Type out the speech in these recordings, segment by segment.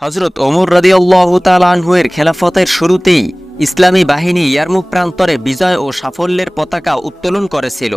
হজরত ওমর রাদি আল্লাহ তালানহুয়ের খেলাফতের শুরুতেই ইসলামী বাহিনী ইয়ারমুক প্রান্তরে বিজয় ও সাফল্যের পতাকা উত্তোলন করেছিল।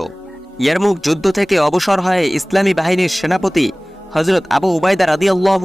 ইয়ারমুক যুদ্ধ থেকে অবসর হয়ে ইসলামী বাহিনীর সেনাপতি হজরত আবু উবায়দা রাদি আল্লাহ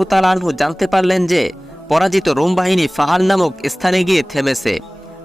জানতে পারলেন যে, পরাজিত রোম বাহিনী ফাহাল নামক স্থানে গিয়ে থেমেছে।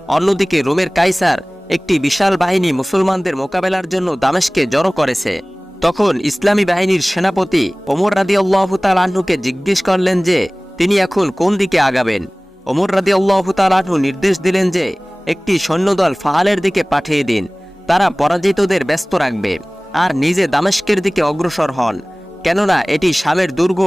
অন্যদিকে রোমের কাইসার একটি বিশাল বাহিনী মুসলমানদের মোকাবেলার জন্য দামেশকে জড়ো করেছে। তখন ইসলামী বাহিনীর সেনাপতি ওমর রাদি আল্লাহ তালাহুকে জিজ্ঞেস করলেন যে তিনি এখন কোন দিকে আগাবেন? ওমর রাদি আল্লাহ তালাহু নির্দেশ দিলেন যে, একটি সৈন্যদল ফাহালের দিকে পাঠিয়ে দিন। তারা পরাজিতদের ব্যস্ত রাখবে আর নিজে দামেস্কের দিকে অগ্রসর হন, কেননা এটি শামের দুর্গ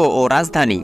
ও রাজধানী।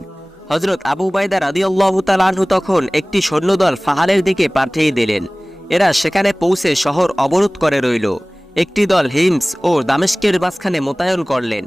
হজরত আবু বাইদা রাদি আল্লাহ তালাহু তখন একটি সৈন্যদল ফাহালের দিকে পাঠিয়ে দিলেন। এরা সেখানে পৌঁছে শহর অবরোধ করে রইল। একটি দল হিমস ও দামেস্কের মাঝখানে মোতায়েন করলেন।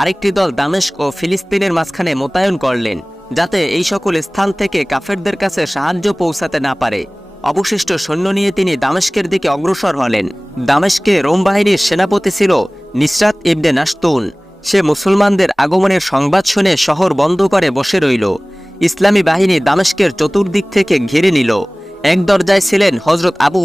আরেকটি দল দামেস্ক ও ফিলিস্তিনের মাঝখানে মোতায়েন করলেন। যাতে এই সকল স্থান থেকে কাফেরদের কাছে সাহায্য পৌঁছাতে না পারে। অবশিষ্ট সৈন্য নিয়ে তিনি দামেস্কের দিকে অগ্রসর হলেন। দামেস্কে রোম বাহিনীর সেনাপতি ছিল নিসরাত ইবনে নাস্তুন সে মুসলমানদের আগমনের সংবাদ শুনে শহর বন্ধ করে বসে রইল। ইসলামী বাহিনী দামেস্কের চতুর্দিক থেকে ঘিরে নিল। এক দরজায় ছিলেন হজরত আবু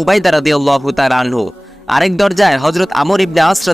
উবাইদা তাআলা আনহু। আরেক দরজায় হজরত আমর ইবনে আস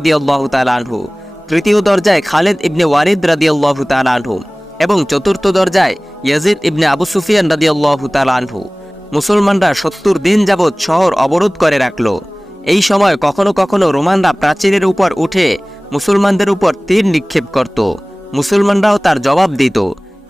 তাআলা আনহু। তৃতীয় দরজায় খালেদ ইবনে ওয়ারিদ রাদিয়াল্লাহু তাআলা আনহু। এবং চতুর্থ দরজায় ইয়াজিদ ইবনে আবু সুফিয়ান রাদিয়াল্লাহু তাআলা আনহু। মুসলমানরা সত্তর দিন যাবৎ শহর অবরোধ করে রাখল। এই সময় কখনো কখনো রোমানরা প্রাচীরের উপর উঠে মুসলমানদের উপর তীর নিক্ষেপ করত। মুসলমানরাও তার জবাব দিত।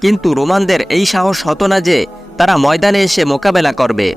কিন্তু রোমানদের এই সাহস হতো না যে তারা ময়দানে এসে মোকাবেলা করবে।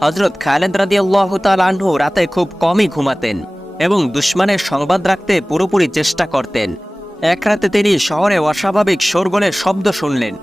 হজরত খালেদ রাদি আল্লাহ আনহু রাতে খুব কমই ঘুমাতেন এবং দুশ্মনের সংবাদ রাখতে পুরোপুরি চেষ্টা করতেন। এক রাতে তিনি শহরে অস্বাভাবিক শোরগোলের শব্দ শুনলেন।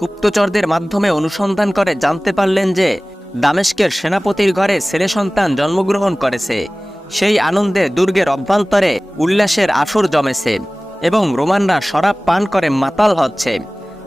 গুপ্তচরদের মাধ্যমে অনুসন্ধান করে জানতে পারলেন যে, দামেস্কের সেনাপতির ঘরে ছেলে সন্তান জন্মগ্রহণ করেছে। সেই আনন্দে দুর্গের অভ্যন্তরে উল্লাসের আসর জমেছে এবং রোমানরা শরাব পান করে মাতাল হচ্ছে।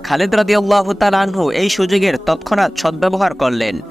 খালেদ রাদি আল্লাহ আনহু এই সুযোগের তৎক্ষণাৎ সদ্ব্যবহার করলেন।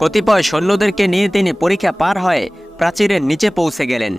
কতিপয় সৈন্যদেরকে নিয়ে তিনি পরীক্ষা পার হয়ে প্রাচীরের নিচে পৌঁছে গেলেন।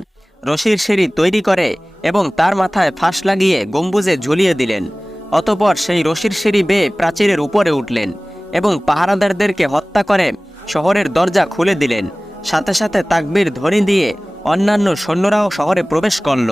রশির সিঁড়ি তৈরি করে এবং তার মাথায় ফাঁস লাগিয়ে গম্বুজে ঝুলিয়ে দিলেন। অতপর সেই রশির সিঁড়ি বেয়ে প্রাচীরের উপরে উঠলেন এবং পাহারাদারদেরকে হত্যা করে শহরের দরজা খুলে দিলেন। সাথে সাথে তাকবির ধ্বনি দিয়ে অন্যান্য সৈন্যরাও শহরে প্রবেশ করল।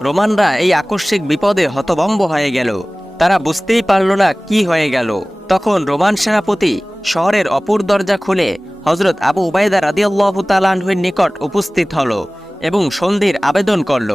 রোমানরা এই আকস্মিক বিপদে হতভম্ব হয়ে গেল। তারা বুঝতেই পারল না কি হয়ে গেল। তখন রোমান সেনাপতি শহরের অপর দরজা খুলে হজরত আবু উবায়দা রাদিয়াল্লাহ তালাহুর নিকট উপস্থিত হল এবং সন্ধির আবেদন করল।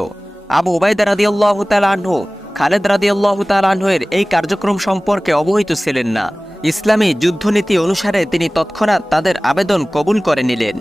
আবু উবায়দা রাদিয়াল্লাহ তালাহু খালেদ রাদিয়াল্লাহ তালাহের এই কার্যক্রম সম্পর্কে অবহিত ছিলেন না। ইসলামী যুদ্ধনীতি অনুসারে তিনি তৎক্ষণাৎ তাদের আবেদন কবুল করে নিলেন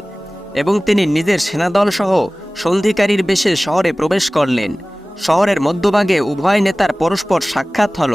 এবং তিনি নিজের সেনাদল সহ সন্ধিকারীর বেশে শহরে প্রবেশ করলেন। শহরের মধ্যভাগে উভয় নেতার পরস্পর সাক্ষাৎ হল।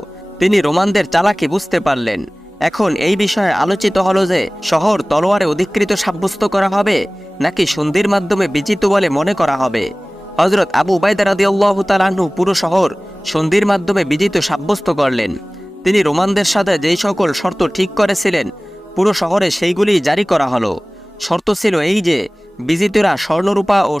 তিনি রোমানদের চালাকি বুঝতে পারলেন। এখন এই বিষয়ে আলোচিত হলো যে, শহর তলোয়ারে অধিকৃত সাব্যস্ত করা হবে, নাকি সন্ধির মাধ্যমে বিজিত বলে মনে করা হবে। হজরত আবু উবাইদা রাদিয়াল্লাহ তালাহু পুরো শহর সন্ধির মাধ্যমে বিজিত সাব্যস্ত করলেন। তিনি রোমানদের সাথে যেই সকল শর্ত ঠিক করেছিলেন, পুরো শহরে সেইগুলি জারি করা হলো। শর্ত ছিল এই যে, বিজিতরা স্বর্ণরূপা ও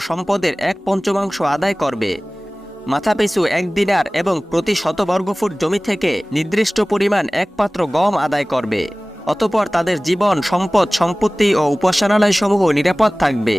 সম্পদের এক পঞ্চমাংশ আদায় করবে। মাথাপিছু এক দিনার এবং প্রতি শত বর্গফুট জমি থেকে নির্দিষ্ট পরিমাণ এক পাত্র গম আদায় করবে। অতপর তাদের জীবন, সম্পদ, সম্পত্তি ও উপাসনালয়সমূহ নিরাপদ থাকবে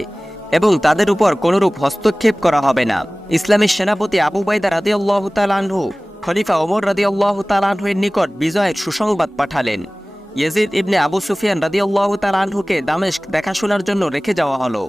এবং তাদের উপর কোনরূপ হস্তক্ষেপ করা হবে না। ইসলামী সেনাপতি আবু বাইদা রাদি আল্লাহ তালানহু খলিফা ওমর রাদি আল্লাহ তালানহুয়ের নিকট বিজয়ের সুসংবাদ পাঠালেন। ইয়েজিদ ইবনে আবু সুফিয়ান রাদি আল্লাহ তালানহুকে দামেস্ক দেখাশোনার জন্য রেখে যাওয়া হলো।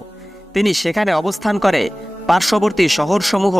তিনি সেখানে অবস্থান করে পার্শ্ববর্তী শহরসমূহ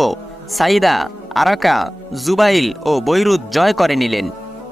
সাইদা, আরাকা, জুবাইল ও বৈরুদ জয় করে নিলেন।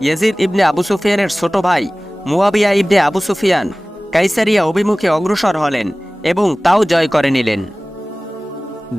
ইয়েজিদ ইবনে আবু সুফিয়ানের ছোট ভাই মুয়াবিয়া ইবনে আবু সুফিয়ান কাইসারিয়া অভিমুখে অগ্রসর হলেন এবং তাও জয় করে নিলেন।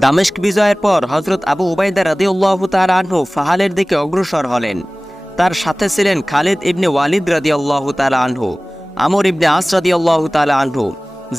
দামেস্ক বিজয়ের পর হজরত আবু উবাইদা রাদিউল্লাহ তার আনহু ফাহালের দিকে অগ্রসর হলেন। তার সাথে ছিলেন খালিদ ইবনে ওয়ালিদ রাদিয়াল্লাহ তালা আনহু, আমর ইবনে আস রাদিয়াল্লাহ তালা আনহু,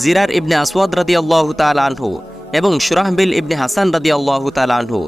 জিরার ইবনে আসওয়াদ রাদিয়াল্লাহ তালা আনহু এবং সুরাহবিল ইবনে হাসান রাদিয়াল্লাহ তালা আনহু।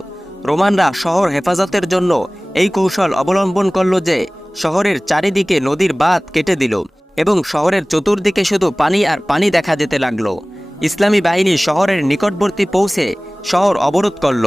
রোমানরা শহর হেফাজতের জন্য এই কৌশল অবলম্বন করল যে শহরের চারিদিকে নদীর বাঁধ কেটে দিল এবং শহরের চতুর্দিকে শুধু পানি আর পানি দেখা যেতে লাগল। ইসলামী বাহিনী শহরের নিকটবর্তী পৌঁছে শহর অবরোধ করল।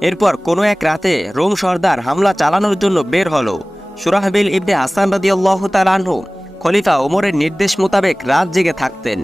এরপর কোনো এক রাতে রোম সর্দার হামলা চালানোর জন্য বের হলো। সুরাহবিল ইবনে হাসান রাদিয়াল্লাহু তাআলাহু খলিফা ওমরের নির্দেশ মোতাবেক রাত জেগে থাকতেন।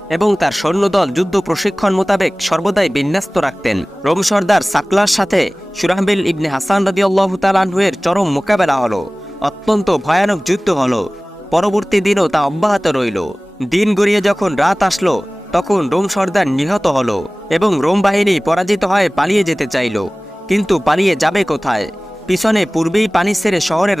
এবং তার সৈন্যদল যুদ্ধ প্রশিক্ষণ মোতাবেক সর্বদাই বিন্যস্ত রাখতেন। রোম সর্দার সাকলার সাথে সুরাহবিল ইবনে হাসান রাদিয়াল্লাহু তাআলাহুয়ের চরম মোকাবেলা হলো। অত্যন্ত ভয়ানক যুদ্ধ হলো। পরবর্তী দিনও তা অব্যাহত রইল। দিন গড়িয়ে যখন রাত আসলো, তখন রোম সর্দার নিহত হলো এবং রোম বাহিনী পরাজিত হয়ে পালিয়ে যেতে চাইল। কিন্তু পালিয়ে যাবে কোথায়? পিছনে পূর্বেই পানি সেরে শহরের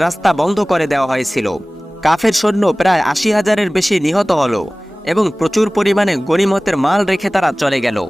রাস্তা বন্ধ করে দেওয়া হয়েছিল। কাফের সৈন্য প্রায় আশি হাজারের বেশি নিহত হলো। এবং প্রচুর পরিমাণে গনিমতের মাল রেখে তারা চলে গেল।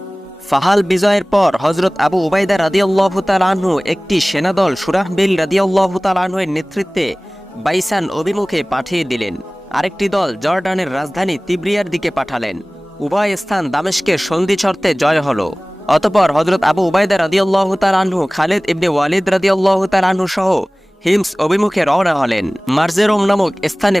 ফাহাল বিজয়ের পর হজরত আবু উবাইদা রাদিয়াল্লাহু তাআলাহু একটি সেনাদল সুরাহবিল রাদিয়াল্লাহু তাআলাহুয়ের নেতৃত্বে বাইসান অভিমুখে পাঠিয়ে দিলেন। আরেকটি দল জর্ডানের রাজধানী তিব্রিয়ার দিকে পাঠালেন। উভয় স্থান দামেস্কের সন্ধি শর্তে জয় হলো। অতপর হজরত আবু উবাইদা রাদিয়াল্লাহু তাআলাহু খালেদ ইবনে ওয়ালিদ রাদিয়াল্লাহু তাআলাহু সহ হিমস অভিমুখে রওনা হলেন। মার্জেরোম নামক স্থানে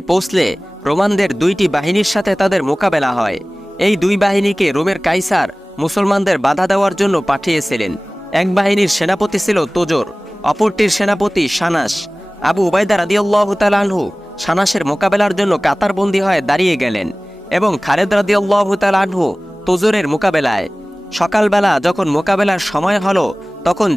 পৌঁছলে রোমানদের দুইটি বাহিনীর সাথে তাদের মোকাবেলা হয়। এই দুই বাহিনীকে রোমের কাইসার মুসলমানদের বাধা দেওয়ার জন্য পাঠিয়েছিলেন। এক বাহিনীর সেনাপতি ছিল তোজোর, অপরটির সেনাপতি সানাস আবু উবাইদা রাদিয়াল্লাহু তাআলাহু সানাসের মোকাবেলার জন্য কাতার কাতারবন্দি হয়ে দাঁড়িয়ে গেলেন এবং খালেদ রাদিয়াল্লাহু তাআলাহু তোজরের মোকাবেলায়। সকালবেলা যখন মোকাবেলার সময় হলো, তখন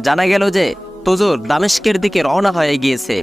জানা গেল যে তোজর দামেস্কের দিকে রওনা হয়ে গিয়েছে,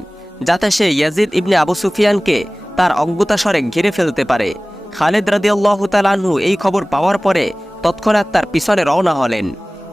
যাতে সে ইয়াজিদ ইবনে আবু সুফিয়ানকে তার অজ্ঞতাস্বরে ঘিরে ফেলতে পারে। খালেদ রাদিয়াল্লাহু তাআলাহু এই খবর পাওয়ার পরে তৎক্ষণাৎ তার পিছনে রওনা হলেন।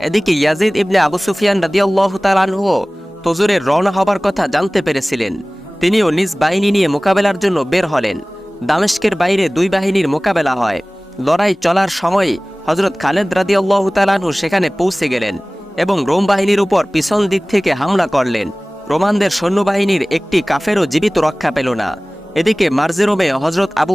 এদিকে ইয়াজিদ ইবনে আবু সুফিয়ান রাদিয়াল্লাহু তাআলাহুও তোজরের রওনা হবার কথা জানতে পেরেছিলেন। তিনিও নিজ বাহিনী নিয়ে মোকাবেলার জন্য বের হলেন। দামেস্কের বাইরে দুই বাহিনীর মোকাবেলা হয়। লড়াই চলার সময় হজরত খালেদ রাদিয়াল্লাহু তাআলাহু সেখানে পৌঁছে গেলেন। এবং রোম বাহিনীর উপর পিছন দিক থেকে হামলা করলেন। রোমানদের সৈন্যবাহিনীর একটি কাফেরও জীবিত রক্ষা পেল না। এদিকে মার্জেরোমে হজরত আবু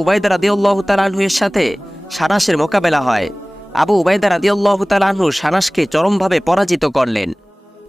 উবাইদা রাদিয়াল্লাহু তাআলাহুয়ের সাথে সানাসের মোকাবেলা হয়। আবু উবাইদা রাদিয়াল্লাহু তাআলাহু সানাসকে চরমভাবে পরাজিত করলেন।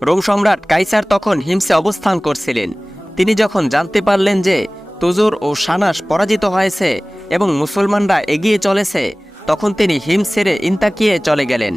রোম সম্রাট কাইসার তখন হিমসে অবস্থান করছিলেন। তিনি যখন জানতে পারলেন যে তুজুর ও সানাস পরাজিত হয়েছে এবং মুসলমানরা এগিয়ে চলেছে, তখন তিনি হিম ছেড়ে ইন্তাকিয়ে চলে গেলেন।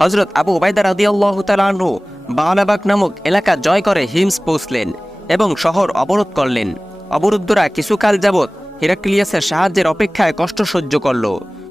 হজরত আবু উবাইদা রাদিয়াল্লাহু তাআলাহু বাওলাবাগ নামক এলাকা জয় করে হিমস পৌঁছলেন এবং শহর অবরোধ করলেন। অবরুদ্ধরা কিছুকাল যাবৎ হিরাক্লিয়াসের সাহায্যের অপেক্ষায় কষ্ট সহ্য করল।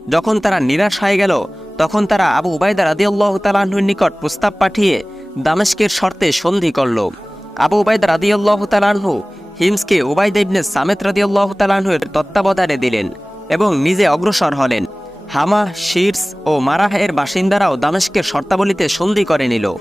যখন তারা নিরাশ হয়ে গেল, তখন তারা আবু উবাইদা রাদিয়াল্লাহু তাআলাহুর নিকট প্রস্তাব পাঠিয়ে দামেস্কের শর্তে সন্ধি করল। আবু উবাইদা রাদিয়াল্লাহু তাআলাহু হিমসকে উবাইদা ইবনে সামেত রাদিয়াল্লাহু তাআলাহুর তত্ত্বাবধানে দিলেন এবং নিজে অগ্রসর হলেন। হামা, শিরস ও মারাহ এর বাসিন্দারাও দামেস্কের শর্তাবলীতে সন্ধি করে নিল।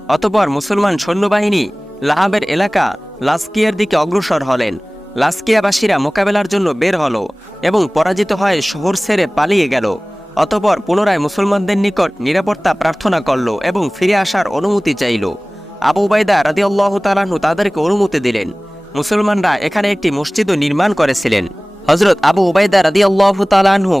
অতপর মুসলমান সৈন্যবাহিনী লাহাবের এলাকা লাস্কিয়ার দিকে অগ্রসর হলেন। লাস্কিয়াবাসীরা মোকাবেলার জন্য বের হল এবং পরাজিত হয়ে শহর ছেড়ে পালিয়ে গেল। অতপর পুনরায় মুসলমানদের নিকট নিরাপত্তা প্রার্থনা করল এবং ফিরে আসার অনুমতি চাইল। আবু উবাইদা রাদিয়াল্লাহু তালাহু তাদেরকে অনুমতি দিলেন। মুসলমানরা এখানে একটি মসজিদও নির্মাণ করেছিলেন। হজরত আবু উবাইদা রাদিয়াল্লাহু তাআলাহু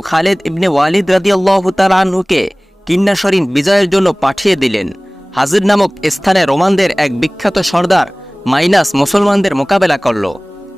খালেদ ইবনে ওয়ালিদ রাদিয়াল্লাহু তাআলাহুকে কিন্নাসরিন বিজয়ের জন্য পাঠিয়ে দিলেন। হাজির নামক স্থানে রোমানদের এক বিখ্যাত সর্দার মাইনাস মুসলমানদের মোকাবেলা করল।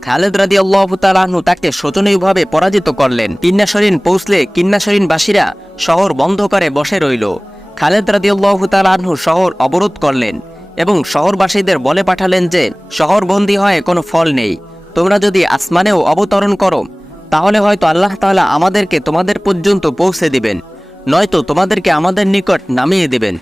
খালেদ রাদি আল্লাহ তালাহু তাকে শোচনীয়ভাবে পরাজিত করলেন। কিন্নাসরিন পৌঁছলে কিন্নাসরিনবাসীরা শহর বন্ধ করে বসে রইল। খালেদ রাদি আল্লাহ তালাহু শহর অবরোধ করলেন এবং শহরবাসীদের বলে পাঠালেন যে, শহরবন্দি হয়ে কোনো ফল নেই। তোমরা যদি আসমানেও অবতরণ করো, তাহলে হয়তো আল্লাহ তাআলা আমাদেরকে তোমাদের পর্যন্ত পৌঁছে দিবেন। নয়তো তোমাদেরকে আমাদের নিকট নামিয়ে দেবেন।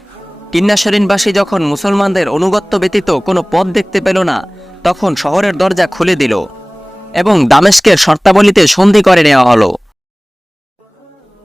কিন্নাসরিনবাসী যখন মুসলমানদের অনুগত্য ব্যতীত কোনো পথ দেখতে পেল না, তখন শহরের দরজা খুলে দিল এবং দামেস্কের শর্তাবলীতে সন্ধি করে নেওয়া হলো।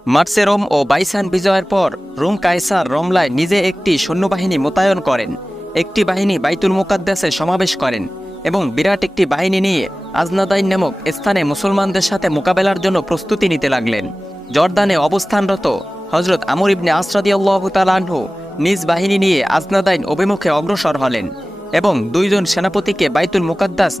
মার্সে রোম ও বাইসান বিজয়ের পর রোম কায়সার রমলায় নিজে একটি সৈন্যবাহিনী মোতায়েন করেন। একটি বাহিনী বাইতুল মুকাদ্দাসে সমাবেশ করেন। এবং বিরাট একটি বাহিনী নিয়ে আজনাদাইন নামক স্থানে মুসলমানদের সাথে মোকাবেলার জন্য প্রস্তুতি নিতে লাগলেন। জর্দানে অবস্থানরত হজরত আমর ইবনে আসরাদি আল্লাহ তালাহু নিজ বাহিনী নিয়ে আজনাদাইন অভিমুখে অগ্রসর হলেন এবং দুইজন সেনাপতিকে বাইতুল মুকাদ্দাস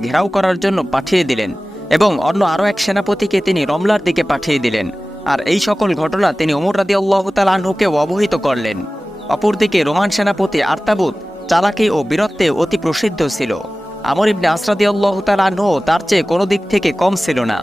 ঘেরাও করার জন্য পাঠিয়ে দিলেন এবং অন্য আরও এক সেনাপতিকে তিনি রমলার দিকে পাঠিয়ে দিলেন। আর এই সকল ঘটনা তিনি ওমর রাদি আল্লাহ তালাহুকেও অবহিত করলেন। অপরদিকে রোমান সেনাপতি আর্তাবুত চালাকি ও বীরত্বে অতি প্রসিদ্ধ ছিল। আমর ইবনে আসরাদি আল্লাহ তালাহ তার চেয়ে কোনো দিক থেকে কম ছিল না।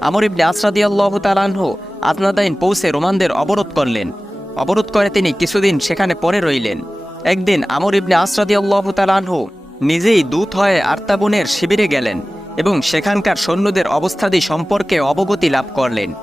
আমর ইবনে আসরাদি আল্লাহ তালাহ আদনাদাইন পৌঁছে রোমানদের অবরোধ করলেন। অবরোধ করে তিনি কিছুদিন সেখানে পরে রইলেন। একদিন আমর ইবনে আসরাদি আল্লাহ তালাহ নিজেই দূত হয়ে আর্তাবনের শিবিরে গেলেন এবং সেখানকার সৈন্যদের অবস্থাদি সম্পর্কে অবগতি লাভ করলেন।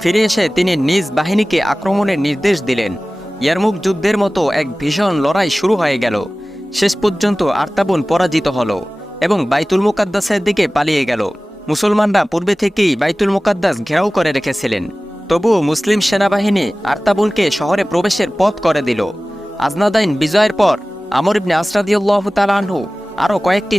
ফিরে এসে তিনি নিজ বাহিনীকে আক্রমণের নির্দেশ দিলেন। ইয়ারমুক যুদ্ধের মতো এক ভীষণ লড়াই শুরু হয়ে গেল। শেষ পর্যন্ত আর্তাবন পরাজিত হলো। এবং বাইতুল মুকাদ্দাসের দিকে পালিয়ে গেল। মুসলমানরা পূর্বে থেকেই বাইতুল মুকাদ্দাস ঘেরাও করে রেখেছিলেন। তবুও মুসলিম সেনাবাহিনী আর্তাবুলকে শহরে প্রবেশের পথ করে দিল। আজনাদাইন বিজয়ের পর আমর ইবনে আসরাদিউল্লাহ তালাহু আরও কয়েকটি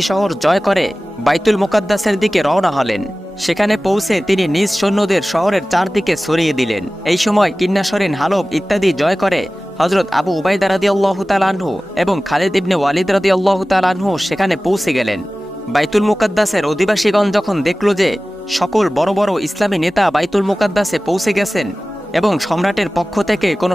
শহর জয় করে বাইতুল মুকাদ্দাসের দিকে রওনা হলেন। সেখানে পৌঁছে তিনি নিজ সৈন্যদের শহরের চারদিকে ছড়িয়ে দিলেন। এই সময় কিন্নাসরিন হালব ইত্যাদি জয় করে হজরত আবু উবাইদা রাদি আল্লাহ তালাহু এবং খালিদ ইবনে ওয়ালিদ রাদি আল্লাহ তালাহু সেখানে পৌঁছে গেলেন। বাইতুল মুকাদ্দাসের অধিবাসীগণ যখন দেখল যে সকল বড় বড় ইসলামী নেতা বাইতুল মুকাদ্দাসে পৌঁছে গেছেন এবং সম্রাটের পক্ষ থেকে কোনো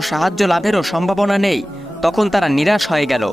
সাহায্য লাভেরও সম্ভাবনা নেই, তখন তারা নিরাশ হয়ে গেল।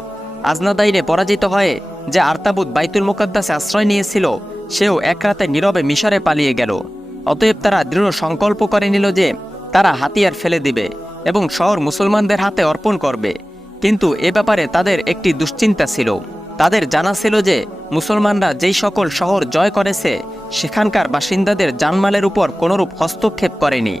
আজনাদাইনে পরাজিত হয়ে যে আর্তাবুদ বাইতুল মুকাদ্দাসে আশ্রয় নিয়েছিল, সেও এক রাতে নীরবে মিশরে পালিয়ে গেল। অতএব তারা দৃঢ় সংকল্প করে নিল যে, তারা হাতিয়ার ফেলে দিবে এবং শহর মুসলমানদের হাতে অর্পণ করবে। কিন্তু এ ব্যাপারে তাদের একটি দুশ্চিন্তা ছিল। তাদের জানা ছিল যে, মুসলমানরা যেই সকল শহর জয় করেছে, সেখানকার বাসিন্দাদের জানমালের উপর কোনোরূপ হস্তক্ষেপ করেনি।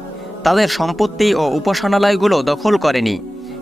তাদের সম্পত্তি ও উপাসনালয়গুলো দখল করেনি।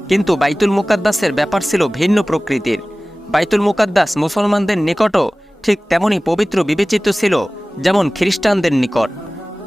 কিন্তু বাইতুল মুকাদ্দাসের ব্যাপার ছিল ভিন্ন প্রকৃতির। বাইতুল মুকাদ্দাস মুসলমানদের নিকটও ঠিক তেমনই পবিত্র বিবেচিত ছিল যেমন খ্রিস্টানদের নিকট।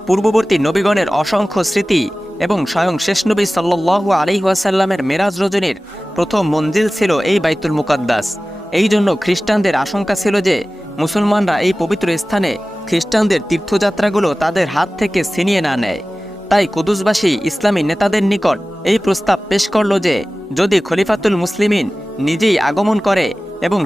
পূর্ববর্তী নবীগণের অসংখ্য স্মৃতি এবং স্বয়ং শেষ নবী সাল্লাহ আলিহাসাল্লামের মেরাজ রজনীর প্রথম মঞ্জিল ছিল এই বাইতুল মুকাদ্দাস। এই জন্য খ্রিস্টানদের আশঙ্কা ছিল যে মুসলমানরা এই পবিত্র স্থানে খ্রিস্টানদের তীর্থযাত্রাগুলো তাদের হাত থেকে ছিনিয়ে না নেয়। তাই কুদুসবাসী ইসলামী নেতাদের নিকট এই প্রস্তাব পেশ করল যে, যদি খলিফাতুল মুসলিমিন নিজেই আগমন করে এবং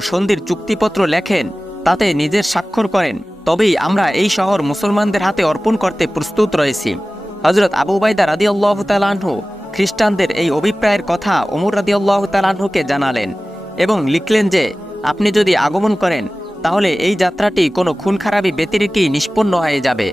সন্ধির চুক্তিপত্র লেখেন, তাতে নিজের স্বাক্ষর করেন। তবেই আমরা এই শহর মুসলমানদের হাতে অর্পণ করতে প্রস্তুত রয়েছি। হজরত আবু বাইদা রাদি আল্লাহ তালাহু খ্রিস্টানদের এই অভিপ্রায়ের কথা ওমর রাদি আল্লাহ তালাহুকে জানালেন এবং লিখলেন যে, আপনি যদি আগমন করেন, তাহলে এই যাত্রাটি কোনো খুন খারাপি ব্যতিরেকেই নিষ্পন্ন হয়ে যাবে।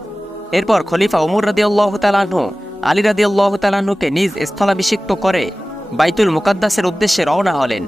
এরপর খলিফা ওমর রাদি আল্লাহ তালাহু আলী রাদি আল্লাহ তালাহুকে নিজ স্থলাভিষিক্ত করে বাইতুল মুকাদ্দাসের উদ্দেশ্যে রওনা হলেন।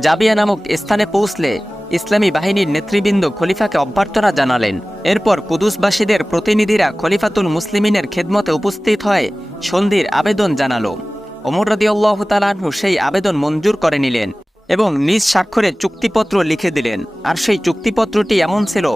জাবিয়া নামক স্থানে পৌঁছলে ইসলামী বাহিনীর নেতৃবৃন্দ খলিফাকে অভ্যর্থনা জানালেন। এরপর কুদুসবাসীদের প্রতিনিধিরা খলিফাতুল মুসলিমিনের খেদমতে উপস্থিত হয়ে সন্ধির আবেদন জানালো। ওমর রাদিয়াল্লাহু তালাহু সেই আবেদন মঞ্জুর করে নিলেন এবং নিজ স্বাক্ষরে চুক্তিপত্র লিখে দিলেন। আর সেই চুক্তিপত্রটি এমন ছিল,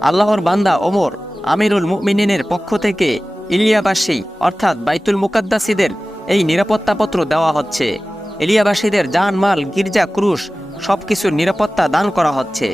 আল্লাহর বান্দা ওমর আমিরুল মুমিনিনের পক্ষ থেকে ইলিয়াবাসী, অর্থাৎ বাইতুল মুকাদ্দাসীদের এই নিরাপত্তাপত্র দেওয়া হচ্ছে। এলিয়াবাসীদের যান মাল গির্জা, ক্রুশ সব কিছুর নিরাপত্তা দান করা হচ্ছে।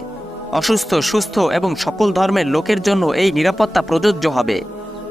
অসুস্থ, সুস্থ এবং সকল ধর্মের লোকের জন্য এই নিরাপত্তা প্রযোজ্য হবে।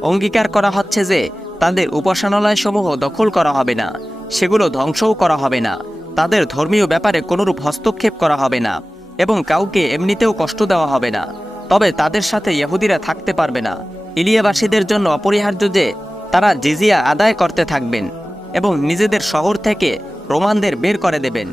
অঙ্গীকার করা হচ্ছে যে তাদের উপাসনালয়সমূহ দখল করা হবে না, সেগুলো ধ্বংসও করা হবে না, তাদের ধর্মীয় ব্যাপারে কোনোরূপ হস্তক্ষেপ করা হবে না এবং কাউকে এমনিতেও কষ্ট দেওয়া হবে না। তবে তাদের সাথে ইহুদিরা থাকতে পারবে না। ইলিয়াবাসীদের জন্য অপরিহার্য যে তারা জিজিয়া আদায় করতে থাকবেন এবং নিজেদের শহর থেকে রোমানদের বের করে দেবেন।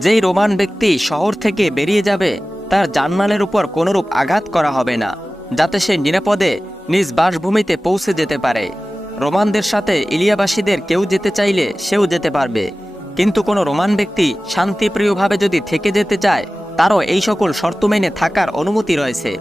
যেই রোমান ব্যক্তি শহর থেকে বেরিয়ে যাবে, তার জানমালের উপর কোনোরূপ আঘাত করা হবে না, যাতে সে নিরাপদে নিজ বাসভূমিতে পৌঁছে যেতে পারে। রোমানদের সাথে ইলিয়াবাসীদের কেউ যেতে চাইলে সেও যেতে পারবে। কিন্তু কোনো রোমান ব্যক্তি শান্তিপ্রিয়ভাবে যদি থেকে যেতে চায়, তারও এই সকল শর্ত মেনে থাকার অনুমতি রয়েছে।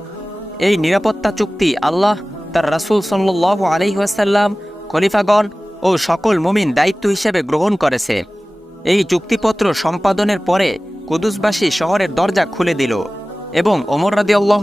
এই নিরাপত্তা চুক্তি আল্লাহ, তার রাসুল সাল্লাহ আলহিহাসাল্লাম খলিফাগণ ও সকল মুমিন দায়িত্ব হিসেবে গ্রহণ করেছে। এই চুক্তিপত্র সম্পাদনের পরে কুদুসবাসী শহরের দরজা খুলে দিল এবং ওমর রাদি আল্লাহ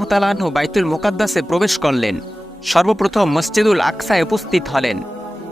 বাইতুল মুকাদ্দাসে প্রবেশ করলেন। সর্বপ্রথম মসজিদুল আকসায় উপস্থিত হলেন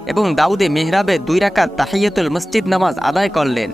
এবং দাউদে মেহরাবে দুই রাকাত তাহিয়াতুল মসজিদ নামাজ আদায় করলেন।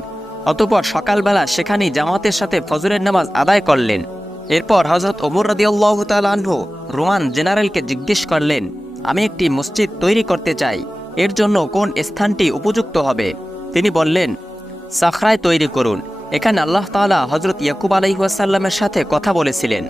অতপর সকালবেলা সেখানেই জামাতের সাথে ফজরের নামাজ আদায় করলেন। এরপর হজরত ওমর রাদি আল্লাহ তালাহু রোমান জেনারেলকে জিজ্ঞেস করলেন, আমি একটি মসজিদ তৈরি করতে চাই। এর জন্য কোন স্থানটি উপযুক্ত হবে? তিনি বললেন সাখরায় তৈরি করুন। এখানে আল্লাহ তাআলা হজরত ইয়াকুব আলাইহাসাল্লামের সাথে কথা বলেছিলেন।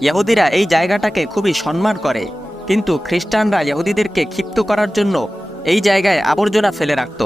ইহুদিরা এই জায়গাটাকে খুবই সম্মান করে। কিন্তু খ্রিস্টানরা ইহুদিদেরকে ক্ষিপ্ত করার জন্য এই জায়গায় আবর্জনা ফেলে রাখত।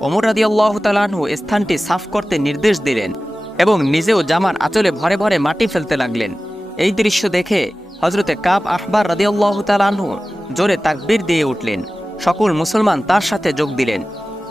ওমর রাদি আল্লাহ তালাহু স্থানটি সাফ করতে নির্দেশ দিলেন এবং নিজেও জামার আঁচলে ভরে ভরে মাটি ফেলতে লাগলেন। এই দৃশ্য দেখে হজরতে কাব আহবার রাদি আল্লাহ তালাহু জোরে তাকবীর দিয়ে উঠলেন। সকল মুসলমান তার সাথে যোগ দিলেন।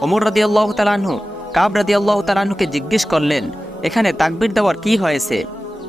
অমর রাদি আল্লাহ তালাহু কাব রাদি আল্লাহ তালাহুকে জিজ্ঞেস করলেন, এখানে তাকবির দেওয়ার কি হয়েছে?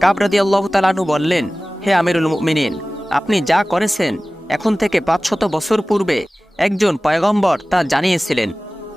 কাবরাদি আল্লাহ তালানহু বললেন, হে আমিরুল মুমিনিন, আপনি যা করেছেন, এখন থেকে পাঁচশত বছর পূর্বে একজন পয়গম্বর তা জানিয়েছিলেন।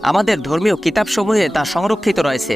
আমাদের ধর্মীয় কিতাবসমূহে তা সংরক্ষিত রয়েছে।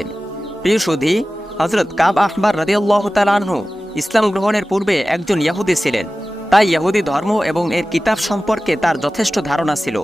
প্রিয় সুধী হজরত কাব আহবার রাদিয়াল্লাহ তালানহু ইসলাম গ্রহণের পূর্বে একজন ইয়াহুদি ছিলেন। তাই ইয়াহুদি ধর্ম এবং এর কিতাব সম্পর্কে তার যথেষ্ট ধারণা ছিল।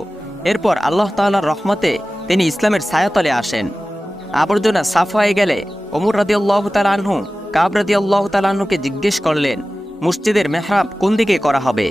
এরপর আল্লাহ তাল্লাহর রহমতে তিনি ইসলামের ছায়াতলে আসেন। আবর্জনা সাফ হয়ে গেলে ওমর রাদিয়াল্লাহ তালানহু কাব রাদিয়াল্লাহ তালানহুকে জিজ্ঞেস করলেন, মসজিদের মেহরাব কোন দিকে করা হবে?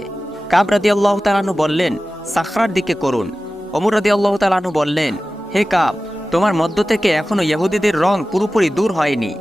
কাব রাদিয়াল্লাহ তালানহু বললেন, সাখরার দিকে করুন। ওমর রাদিয়াল্লাহ তালানহু বললেন, হে কাব, তোমার মধ্য থেকে এখনও ইহুদিদের রং পুরোপুরি দূর হয়নি।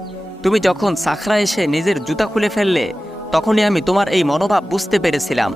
তুমি যখন সাখরা এসে নিজের জুতা খুলে ফেললে, তখনই আমি তোমার এই মনোভাব বুঝতে পেরেছিলাম।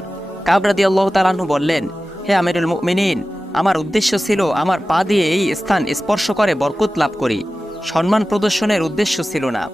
কাবরাদি আল্লাহ তালাহু বললেন, হে আমিরুল মুমিনিন আমার উদ্দেশ্য ছিল আমার পা দিয়ে এই স্থান স্পর্শ করে বরকত লাভ করি। সম্মান প্রদর্শনের উদ্দেশ্য ছিল না।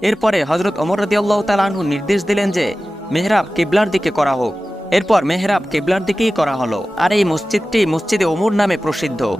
এরপরে হজরত অমর আল্লাহ তালাহু নির্দেশ দিলেন যে, মেহরাব কেবলার দিকে করা হোক। এরপর মেহরাব কেবলার দিকেই করা হলো। আর এই মসজিদটি মসজিদে ওমর নামে প্রসিদ্ধ।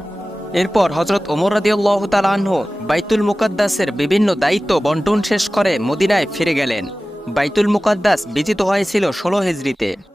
এরপর হজরত ওমর রাদিয়াল্লাহ তালাহ বাইতুল মুকাদ্দাসের বিভিন্ন দায়িত্ব বন্টন শেষ করে মদিনায় ফিরে গেলেন। বাইতুল মুকাদ্দাস বিজিত হয়েছিল ষোলো হিজড়িতে।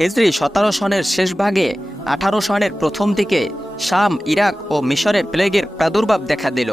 হিজরি সতেরো সনের শেষ ভাগে আঠারো সনের প্রথম দিকে শাম, ইরাক ও মিশরে প্লেগের প্রাদুর্ভাব দেখা দিল।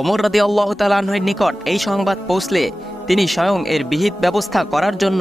ওমর রাদি আল্লাহ তালাহের নিকট এই সংবাদ পৌঁছলে তিনি স্বয়ং এর বিহিত ব্যবস্থা করার জন্য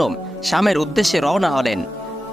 শামের উদ্দেশ্যে রওনা হলেন।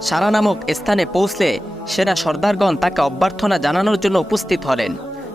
সারা নামক স্থানে পৌঁছলে সেনা সর্দারগণ তাকে অভ্যর্থনা জানানোর জন্য উপস্থিত হলেন।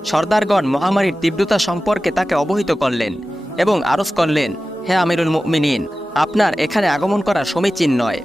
সর্দারগণ মহামারীর তীব্রতা সম্পর্কে তাকে অবহিত করলেন এবং আরজ করলেন, হে আমিরুল মুমিনিন, আপনার এখানে আগমন করা সমীচীন নয়।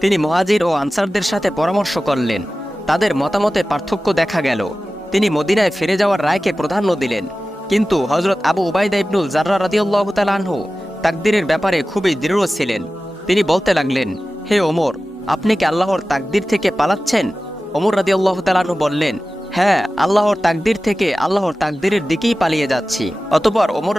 তিনি মহাজির ও আনসারদের সাথে পরামর্শ করলেন। তাদের মতামতে পার্থক্য দেখা গেল। তিনি মদিনায় ফিরে যাওয়ার রায়কে প্রাধান্য দিলেন। কিন্তু হজরত আবু উবাইদা ইবনুল জার্রা রাদিউল্লাহ তালানহু তাকদিরের ব্যাপারে খুবই দৃঢ় ছিলেন। তিনি বলতে লাগলেন, হে ওমর, আপনি কি আল্লাহর তাকদির থেকে পালাচ্ছেন? ওমর রাদিউল্লাহ তালানহু বললেন হ্যাঁ আল্লাহর তাকদির থেকে আল্লাহর তাকদিরের দিকেই পালিয়ে যাচ্ছি। অতপর ওমর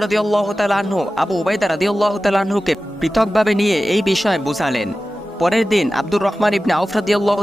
রাদিউল্লাহ তালানহু আবু উবাইদা রাদিউল্লাহ তালানহুকে পৃথকভাবে নিয়ে এই বিষয়ে বুঝালেন। পরের দিন আব্দুর রহমান ইবনে আউফ রাদিউল্লাহ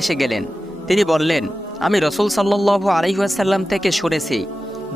এসে গেলেন। তিনি বললেন, আমি রসুল সাল্লাহ আলহিহাসাল্লাম থেকে শুনেছি,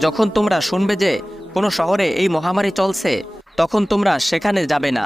যখন তোমরা শুনবে যে কোনো শহরে এই মহামারী চলছে, তখন তোমরা সেখানে যাবে না।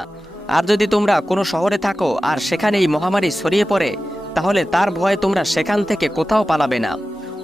আর যদি তোমরা কোনো শহরে থাকো আর সেখানে এই মহামারী ছড়িয়ে পড়ে, তাহলে তার ভয়ে তোমরা সেখান থেকে কোথাও পালাবে না।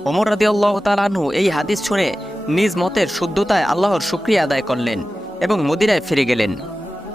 ওমর রাদিউল্লাহ তালানহু এই হাদিস শুনে নিজ মতের শুদ্ধতায় আল্লাহর শুক্রিয়া আদায় করলেন এবং মদিনায় ফিরে গেলেন।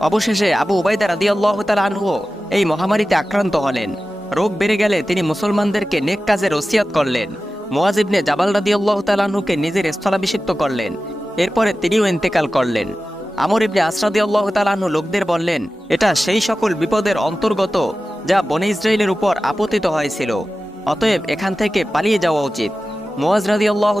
অবশেষে আবু উবাইদা রাদিয়াল্লাহ তালানহু এই মহামারীতে আক্রান্ত হলেন। রোগ বেড়ে গেলে তিনি মুসলমানদেরকে নেক কাজের ওসিয়াত করলেন। মোয়াজিবনে জাবাল রাদিয়াল্লাহ তালানহুকে নিজের স্থলাভিষিক্ত করলেন। এরপরে তিনিও ইন্তেকাল করলেন। আমর ইবনে আসরাদি আল্লাহ তালাহু লোকদের বললেন, এটা সেই সকল বিপদের অন্তর্গত যা বনে ইসরায়েলের উপর আপতিত হয়েছিল। অতএব এখান থেকে পালিয়ে যাওয়া উচিত। মোয়াজ রাদি আল্লাহ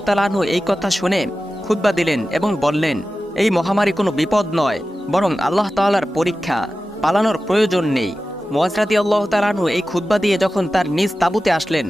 তালাহু এই কথা শুনে খুদ্া দিলেন এবং বললেন এই মহামারী কোনো বিপদ নয়, বরং আল্লাহ তাআলার পরীক্ষা। পালানোর প্রয়োজন নেই। মোয়াজ রাদি আল্লাহ তালাহু এই খুদ্া দিয়ে যখন তার নিজ তাঁবুতে আসলেন,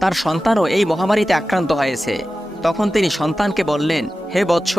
তার সন্তানও এই মহামারীতে আক্রান্ত হয়েছে। তখন তিনি সন্তানকে বললেন, হে বৎস,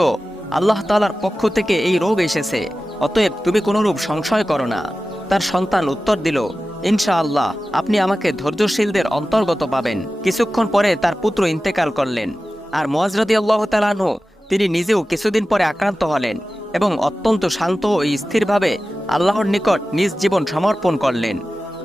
আল্লাহ তালার পক্ষ থেকে এই রোগ এসেছে, অতএব তুমি কোনোরূপ সংশয় করো না। তার সন্তান উত্তর দিল ইনশা আল্লাহ আপনি আমাকে ধৈর্যশীলদের অন্তর্গত পাবেন। কিছুক্ষণ পরে তার পুত্র ইন্তেকাল করলেন। আর মোয়াজরদি আল্লাহ তালানহ তিনি নিজেও কিছুদিন পরে আক্রান্ত হলেন এবং অত্যন্ত শান্ত ও স্থিরভাবে আল্লাহর নিকট নিজ জীবন সমর্পণ করলেন।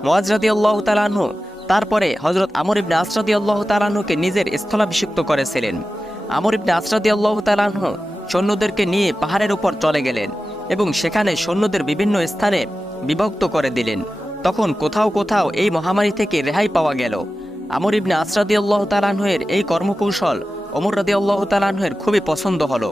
মোয়াজরদি আল্লাহ তালানহ তারপরে হজরত আমর ইবনে আসরাদি আল্লাহ তালাহুকে নিজের স্থলাভিষিক্ত করেছিলেন। আমর ইবনে আসরাদি আল্লাহ তালাহ সৈন্যদেরকে নিয়ে পাহাড়ের উপর চলে গেলেন এবং সেখানে সৈন্যদের বিভিন্ন স্থানে বিভক্ত করে দিলেন। তখন কোথাও কোথাও এই মহামারী থেকে রেহাই পাওয়া গেল। আমর ইবনে আসরাদি আল্লাহ তালাহের এই কর্মকৌশল অমর রাদি আল্লাহ তালাহের খুবই পছন্দ হলো।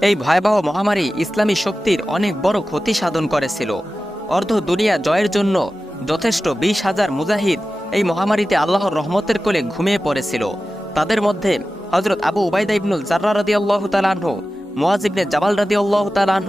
এই ভয়াবহ মহামারী ইসলামী শক্তির অনেক বড় ক্ষতি সাধন করেছিল। অর্ধ দুনিয়া জয়ের জন্য যথেষ্ট বিশ হাজার মুজাহিদ এই মহামারীতে আল্লাহর রহমতের কোলে ঘুমিয়ে পড়েছিল। তাদের মধ্যে হজরত আবু উবাইদা ইবনুল জার্রা রাদি আল্লাহ তালাহ মোয়াজ ইবনে জাবাল রাদি আল্লাহ তালাহ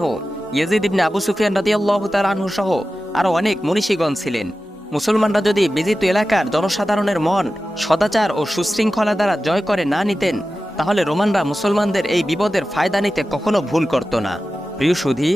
ইয়েজিদ ইবনে আবু সুফিয়ান রাদি আল্লাহ তালাহ সহ আরও অনেক মনীষীগণ ছিলেন। মুসলমানরা যদি বিজিত এলাকার জনসাধারণের মন সদাচার ও সুশৃঙ্খলা দ্বারা জয় করে না নিতেন তাহলে রোমানরা মুসলমানদের এই বিপদের ফায়দা নিতে কখনো ভুল করত না। প্রিয় সুধী,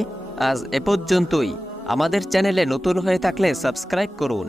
আজ এ পর্যন্তই। আমাদের চ্যানেলে নতুন হয়ে থাকলে সাবস্ক্রাইব করুন।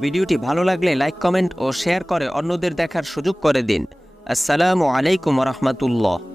ভিডিওটি ভালো লাগলে লাইক, কমেন্ট ও শেয়ার করে অন্যদের দেখার সুযোগ করে দিন। আসসালামু আলাইকুম রহমতুল্লাহ।